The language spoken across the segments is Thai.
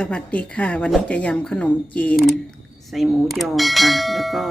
สวัสดีค่ะ วันนี้จะยำขนมจีน ใส่หมูยอค่ะ แล้วก็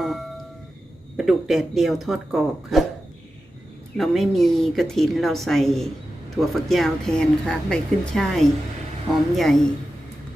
ปลาดุกแดดเดียวทอดกรอบค่ะ เราไม่มีกระถินเราใส่ถั่วฝักยาวแทนค่ะ ใบขึ้นช่ายหอมใหญ่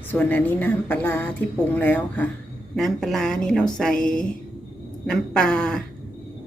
ส่วนอันนี้น้ำปลาที่ปรุงแล้วค่ะ น้ำปลานี่เราใส่น้ำปลา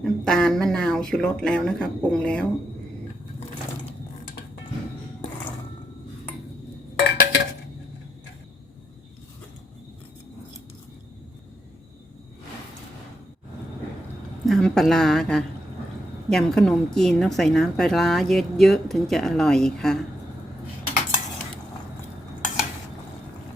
น้ำตาลมะนาวชูรสแล้วนะคะปรุงแล้ว น้ำปลาค่ะยำขนมจีนต้องใส่น้ำปลาเยอะๆถึงจะอร่อยค่ะ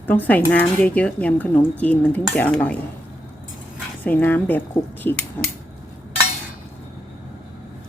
ต้องใส่น้ำเยอะๆยำขนมจีนมันถึงจะอร่อย ใส่น้ำแบบคุกคิกค่ะ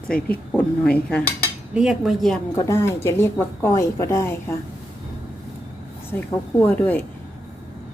ใส่พริกป่นหน่อยค่ะ เรียกว่ายำก็ได้จะเรียกว่าก้อยก็ได้ค่ะ ใส่ข้าวคั่วด้วย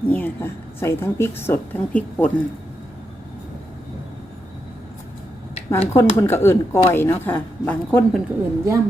เนี่ยค่ะ ใส่ทั้งพริกสดทั้งพริกป่น บางคนคนก็เอื่นก้อยเนาะค่ะ บางคนเพิ่นก็เอื่นย่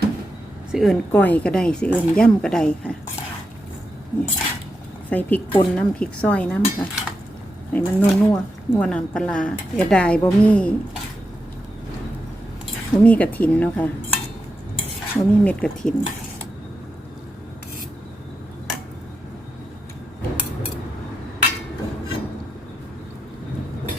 ำสิเอื่นก้อยก็ได้สิเอื่นย่ำก็ได้ค่ะเนี่ยใส่พริกป่นน้ำพริกซอยน้ำค่ะให้มันนัวนัวนัวน้ำปลาร้าอย่าได้บ่มีบ่มีกระถินเนาะค่ะบ่มีเม็ดกระถิน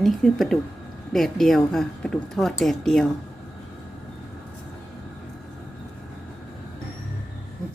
นนี้คือปลาดุกแดดเดียวค่ะปลาดุกทอดแดดเดียว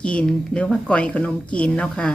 จีนหรือว่าก่อยขนมจีนเนาะค่ะ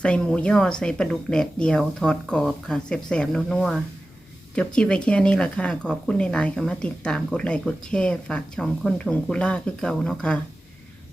ใส่หมูย่อใส่ปลาดุกแดดเดียว ทอดกรอบค่ะแสบๆนัวๆจบคลิปไปแค่นี้ละค่ะ ขอบคุณในไลน์ค่ะมาติดตามกดไลค์กดแชร์ฝากช่องค้นถุงกุล่าคือเก่าเนาะค่ะ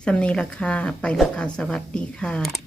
สำนีราคาไปราคาสวัสดีค่ะ